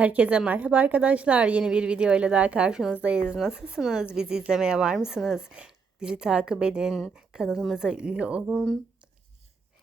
Herkese merhaba arkadaşlar. Yeni bir video ile daha karşınızdayız. Nasılsınız? Bizi izlemeye var mısınız? Bizi takip edin. Kanalımıza üye olun.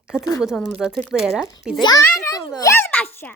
Katıl butonumuza tıklayarak bize destek olun. Başla.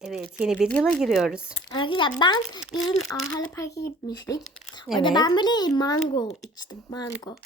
Evet, yeni bir yıla giriyoruz. Arkadaşlar ben bir gün Ahale Park'a gitmiştik. Orada Evet. ben böyle mango içtim. Mango.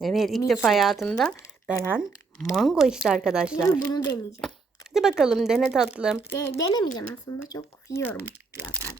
Evet, ilk defa hayatında Beren mango içti arkadaşlar. Şimdi bunu deneyeceğim. Hadi bakalım dene tatlım. De- denemeyeceğim aslında çok yiyorum zaten.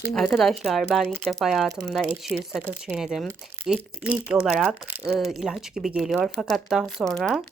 Şimdi Arkadaşlar ben ilk defa hayatımda ekşi yüz sakız çiğnedim. İlk, ilk olarak e, ilaç gibi geliyor fakat daha sonra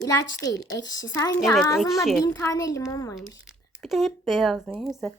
ilaç değil ekşi. Sanki Evet, ağzımda ekşi. bin tane limon varmış. bir de hep beyaz neyse.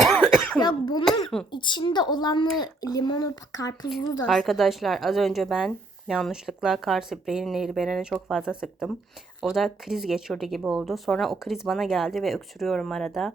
ya bunun içinde olanı limonu karpuzlu da. Arkadaşlar az önce ben yanlışlıkla kar spreyini Nehir Beren'e çok fazla sıktım. O da kriz geçirdi gibi oldu. Sonra o kriz bana geldi ve öksürüyorum arada.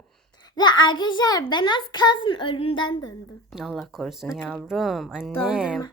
Ve arkadaşlar ben az kalsın ölümden döndüm. Allah korusun yavrum annem. Dondurma.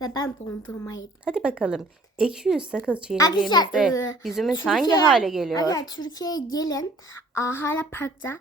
Ve ben dondurma yedim. Hadi bakalım. Ekşi yüz sakız çiğnediğimizde e, yüzümüz hangi Türkiye- hale geliyor? Arkadaşlar Türkiye'ye gelin. Ahale Park'ta.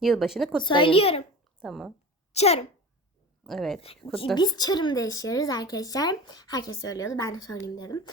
Yılbaşını kutlayın. Söylüyorum. Tamam. Çarım. Evet. Kutla. Biz Çorum'da yaşıyoruz arkadaşlar. Herkes söylüyordu. Ben de söyleyeyim dedim.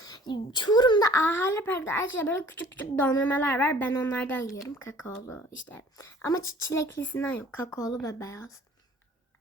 Çorum'da Ahale Park'ta arkadaşlar böyle küçük küçük dondurmalar var. Ben onlardan yiyorum. Kakaolu işte. Ama çi- çileklisinden yok. Kakaolu ve beyaz.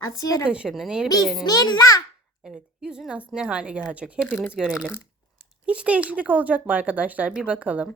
Atıyorum. Bakın şimdi Nehir Bismillah. Evet. Yüzün aslında ne hale gelecek? Hepimiz görelim. Hiç değişiklik olacak mı arkadaşlar? Bir bakalım.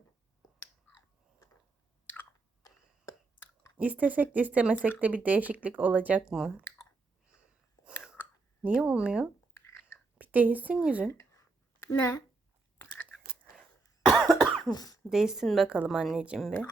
İstesek de istemesek de bir değişiklik olacak mı? Niye olmuyor? Bir değişsin yüzün. Ne? Değişsin bakalım anneciğim bir.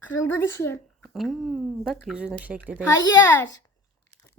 Kırıldı dişim. Hmm, bak yüzünün şekli değişti. Hayır.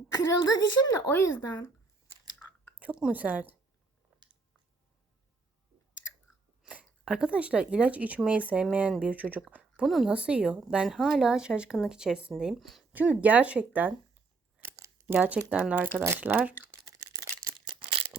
Kırıldı dişim de o yüzden. Çok mu sert? Arkadaşlar ilaç içmeyi sevmeyen bir çocuk bunu nasıl yiyor? Ben hala şaşkınlık içerisindeyim. Çünkü gerçekten gerçekten de arkadaşlar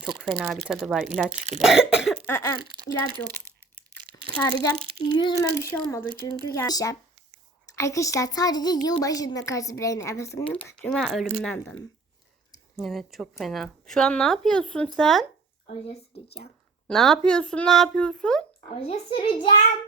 çok fena bir tadı var ilaç gibi. İlaç yok. Sadece yüzüme bir şey olmadı çünkü gerçekten. Arkadaşlar sadece yılbaşında karşı bireyin nefes aldım. Çünkü ben ölümden döndüm. Evet çok fena. Şu an ne yapıyorsun sen? Oje süreceğim. Ne yapıyorsun? Ne yapıyorsun? Oje süreceğim.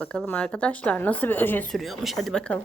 Bakalım arkadaşlar nasıl bir öje sürüyormuş. Hadi bakalım.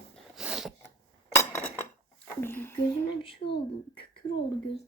Gözüme bir şey oldu. Kükür oldu göz.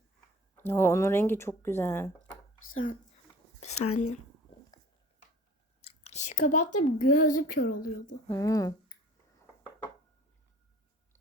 Oo, onun rengi çok güzel. Sen. Bir saniye. Şu kapattı gözüm kör oluyordu. Hmm.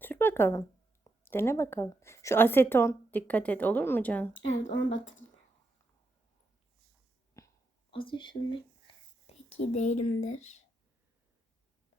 Sür bakalım. Dene bakalım. Şu aseton dikkat et olur mu canım? Evet ona batırdım. Oje sürmek peki değilimdir.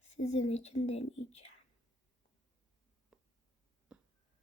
Sizin için deneyeceğim.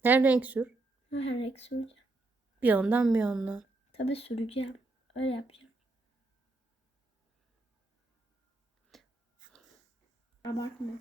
Her renk sür. Her renk süreceğim. Bir yandan bir yandan. Tabii süreceğim. Öyle yapacağım. Abartma.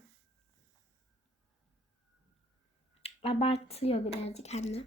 Abartıyor birazcık anne.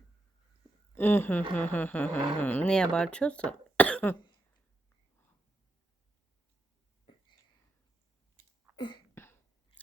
ne abartıyorsa.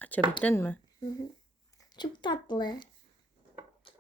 Açabildin mi? Çok tatlı.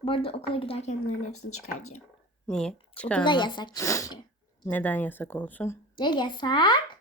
Bu arada okula giderken bunların hepsini çıkaracağım. Niye? Okulda Çıkarma. yasak çünkü. Neden yasak olsun? Ne yasak?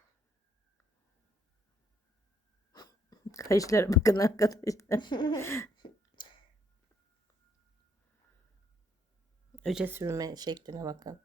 Kaşlara bakın arkadaşlar. Öce sürme şekline bakın.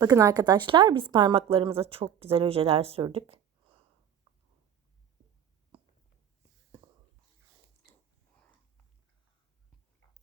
Bakın arkadaşlar biz parmaklarımıza çok güzel ojeler sürdük.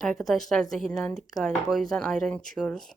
Arkadaşlar zehirlendik galiba. O yüzden ayran içiyoruz.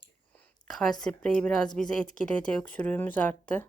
Kar spreyi biraz bizi etkiledi. Öksürüğümüz arttı.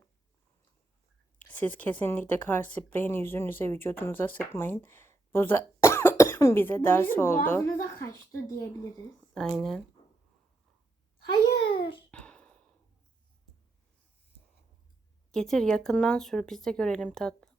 Siz kesinlikle kar spreyini yüzünüze, vücudunuza sıkmayın. Bu da bize ders Bizim oldu. boğazımıza kaçtı diyebiliriz. Aynen. Hayır. Getir yakından sür biz de görelim tatlım.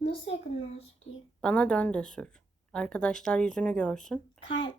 Nasıl yakından süreyim? Bana dön de sür. Arkadaşlar yüzünü görsün. Kalp.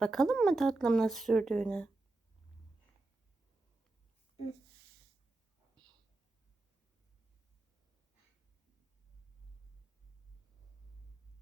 Bakalım mı tatlım nasıl sürdüğünü?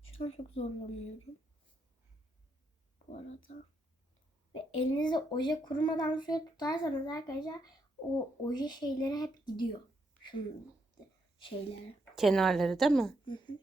Şu an çok zorlanıyorum. Bu arada. Ve elinizi oje kurumadan suya tutarsanız arkadaşlar o oje şeyleri hep gidiyor. Şunun şeyleri. Kenarları değil mi? Hı hı.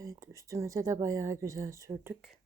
Evet üstümüze de bayağı güzel sürdük.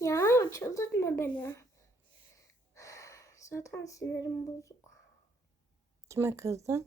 Ya çıldırtma beni. Zaten sinirim bozuk. Kime kızdın?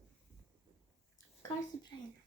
Kar spreyine.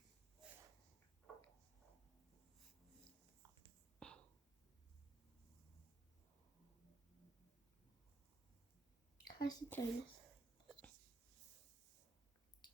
Kar spreyine.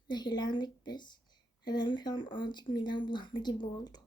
Zehirlendik biz. Ve benim şu an azıcık midem bulandı gibi oldu.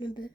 Ne?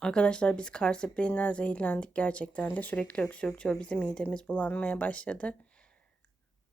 Arkadaşlar biz kar spreyinden zehirlendik gerçekten de. Sürekli öksürtüyor. Bizim midemiz bulanmaya başladı.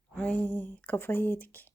Ay kafayı yedik.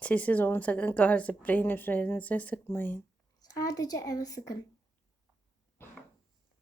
Sessiz olun sakın kar spreyini üzerinize sıkmayın. Sadece eve sıkın.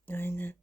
Aynen.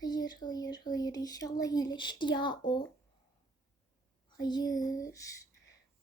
Hayır hayır hayır inşallah iyileşir ya o. Hayır.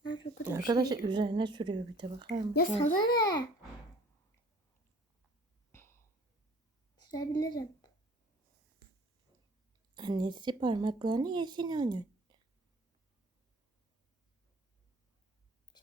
Ben çok kötü bir Arkadaşlar şey. üzerine sürüyor bir de bakar Ya mısın? sana ne? Sürebilirim. Annesi parmaklarını yesin onun.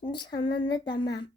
Şimdi sana ne demem.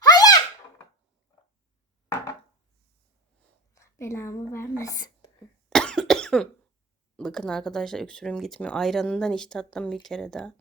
Hayır! Belamı vermesin. Bakın arkadaşlar öksürüğüm gitmiyor. Ayranından hiç tattım bir kere daha.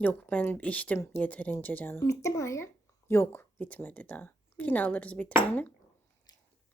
Yok ben içtim yeterince canım. Bitti mi ayran? Yok bitmedi daha. Yine alırız bir tane.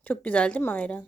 Çok güzel değil mi ayran?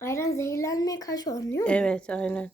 Ayran zehirlenmeye karşı oynuyor mu? Evet aynen.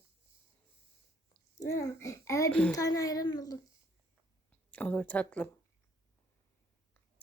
Ha, Evet bir tane ayran aldım. Olur tatlım.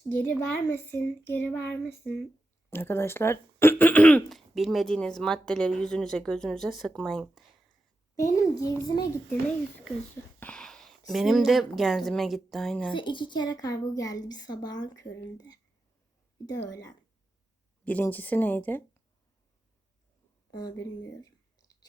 Geri vermesin, geri vermesin. Arkadaşlar bilmediğiniz maddeleri yüzünüze gözünüze sıkmayın. Benim genzime gitti ne yüz gözü. Benim de genzime gitti aynen. Size iki kere kargo geldi bir sabahın köründe. Bir de öğlen. Birincisi neydi? Onu bilmiyorum.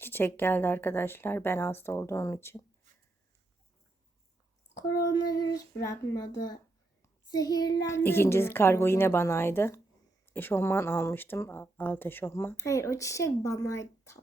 Çiçek geldi arkadaşlar ben hasta olduğum için. Koronavirüs bırakmadı. Zehirlenme İkincisi kargo yine banaydı. Eşofman almıştım. Alt eşofman. Hayır o çiçek banaydı tatlı.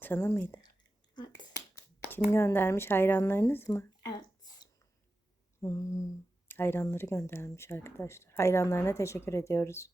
Sana mıydı? Evet. Kim göndermiş? Hayranlarınız mı? Evet. Hmm, hayranları göndermiş arkadaşlar. Hayranlarına teşekkür ediyoruz.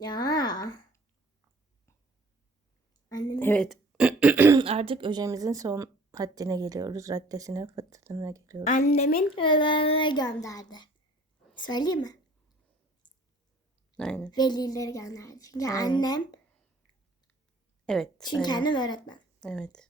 Ya. Annem Evet. Artık öjemizin son haddine geliyoruz. Raddesine, fıtratına geliyoruz. Annemin velilere gönderdi. Söyleyeyim mi? Aynen. Velileri gönderdi. Çünkü Aynen. annem, Evet. çünkü aynen. annem öğretmen. Evet.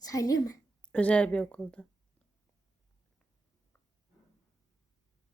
Söyleyeyim mi? Özel bir okulda.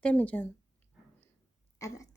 Değil mi canım? Evet.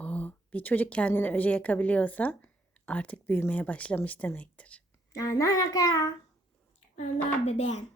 Oo, bir çocuk kendini öce yakabiliyorsa artık büyümeye başlamış demektir. Ne alaka ya? Daha bebeğim.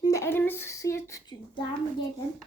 Şimdi elimi suya tutacağım. Gelin.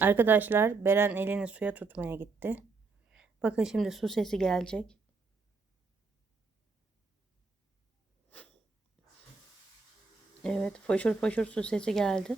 Arkadaşlar Beren elini suya tutmaya gitti. Bakın şimdi su sesi gelecek. Evet, foşur foşur su sesi geldi.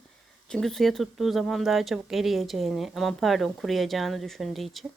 Çünkü suya tuttuğu zaman daha çabuk eriyeceğini, aman pardon kuruyacağını düşündüğü için.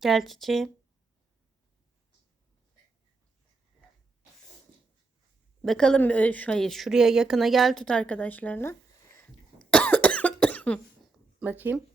Gel çiçeğim. Bakalım e, şu hayır şuraya yakına gel tut arkadaşlarına. Bakayım.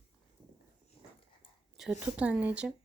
Şöyle tut anneciğim.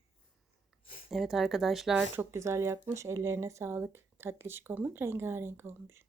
Evet arkadaşlar çok güzel yakmış. Ellerine sağlık. Tatlışkomun rengarenk olmuş.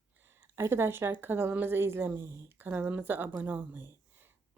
Arkadaşlar kanalımızı izlemeyi, kanalımıza abone olmayı,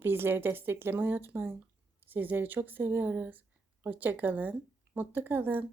bizleri desteklemeyi unutmayın. Sizleri çok seviyoruz. Hoşça kalın, mutlu kalın.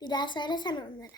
Bir daha söylesene onlara.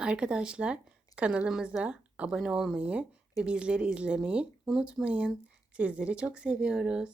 Arkadaşlar kanalımıza abone olmayı ve bizleri izlemeyi unutmayın. Sizleri çok seviyoruz.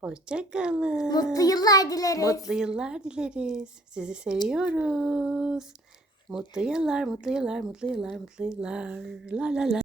Hoşça kalın. Mutlu yıllar dileriz. Mutlu yıllar dileriz. Sizi seviyoruz. Mutlu yıllar, mutlu yıllar, mutlu yıllar, mutlu yıllar. La la la.